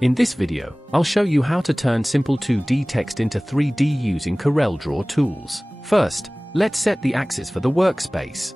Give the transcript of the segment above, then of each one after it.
In this video, I'll show you how to turn simple 2D text into 3D using Corel Draw tools. First, let's set the axis for the workspace.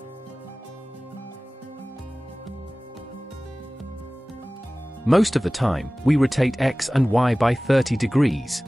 Most of the time, we rotate X and Y by 30 degrees.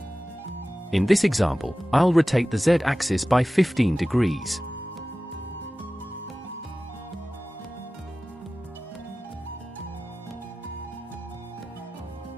In this example, I'll rotate the Z axis by 15 degrees.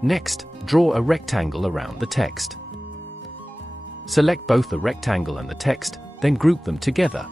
Next, draw a rectangle around the text. Select both the rectangle and the text, then group them together.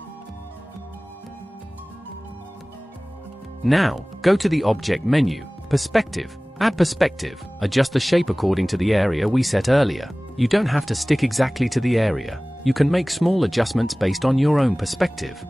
Now, go to the Object menu, Perspective, add Perspective, adjust the shape according to the area we set earlier. You don't have to stick exactly to the area, you can make small adjustments based on your own perspective.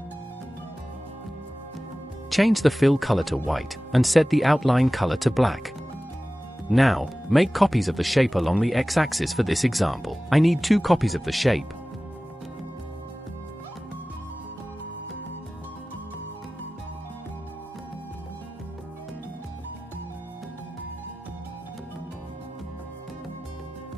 Change the fill color to white, and set the outline color to black. Now, make copies of the shape along the x-axis for this example. I need two copies of the shape.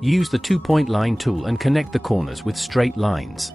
Use the two-point line tool and connect the corners with straight lines.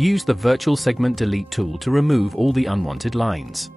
Use the Virtual Segment Delete tool to remove all the unwanted lines.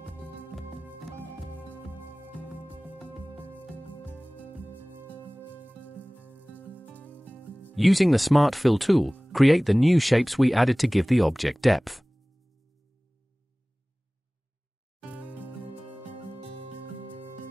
Using the Smart Fill tool, create the new shapes we added to give the object depth.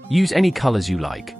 Use any colors you like.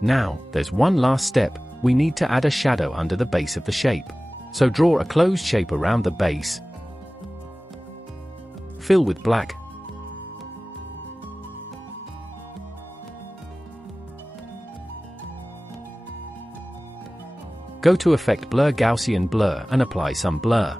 Now, there's one last step, we need to add a shadow under the base of the shape. So draw a closed shape around the base. Fill with black. Go to Effect Blur Gaussian Blur and apply some blur.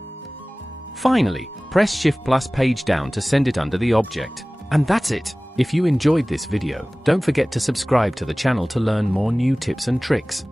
Finally, press Shift plus page down to send it under the object. And that's it! If you enjoyed this video, don't forget to subscribe to the channel to learn more new tips and tricks.